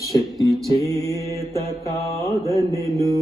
శక్తి చేత కాదనెను.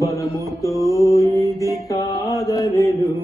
బలముతో ఇది కాదనెను.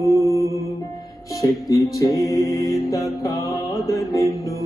శక్తి చేత కాదనెను.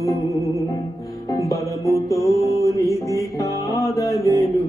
బలముతో ఇది కాదనెను.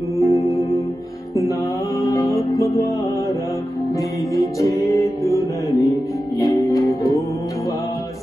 నాత్మ ద్వారా దీని చేతునని ఏ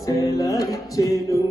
సెలవిచ్చెను. నా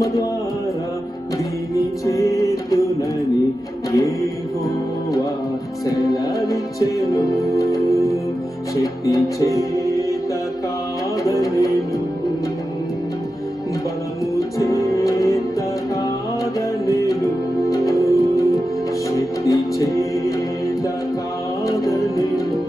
ఆత్మ ద్వారా దీని చేతునని యెహోవా సెలవిచ్చెను శక్తి చేత కాదనేను. బలము చేత కాదనేను. శక్తి చేత కాదనేను.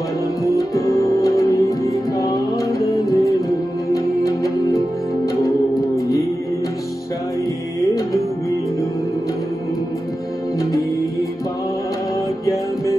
బలముతో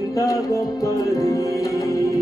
চিন্তা গোপর দিয়ে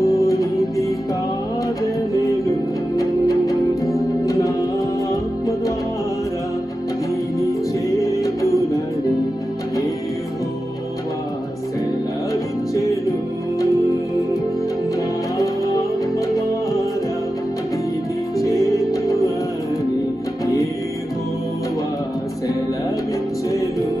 చేతునని యెహోవా సెలవిచ్చెను